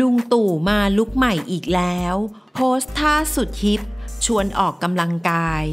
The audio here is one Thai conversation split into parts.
ลุงตู่มาลุกใหม่อีกแล้ว โพสท่าสุดฮิปชวนออกกำลังกาย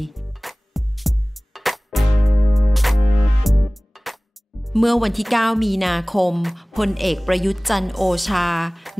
เมื่อวันที่ 9 มีนาคม พลเอกประยุทธ์จันโอชา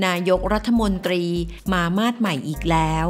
นายกรัฐมนตรีมามาดใหม่อีกแล้ว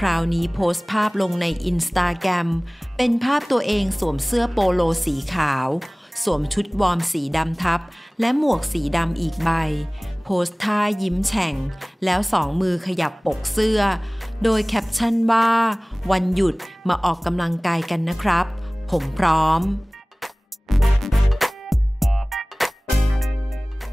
คราวนี้โพสต์ภาพลงในอินสตาแกรม เป็นภาพตัวเองสวมเสื้อโปโลสีขาวสวมชุดวอร์มสีดำทับ และหมวกสีดำอีกใบ พสต์ท่ายิ้มแฉ่ง แล้วสองมือขยับปกเสื้อ โดยแคปชั่นว่า วันหยุดมาออกกำลังกายกันนะครับ ผมพร้อม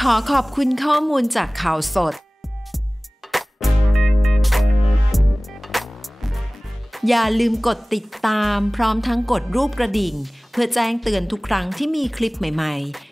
ขอขอบคุณข้อมูลจากข่าวสด อย่าลืมกดติดตามพร้อมทั้งกดรูปกระดิ่ง เพื่อแจ้งเตือนทุกครั้งที่มีคลิปใหม่ ๆ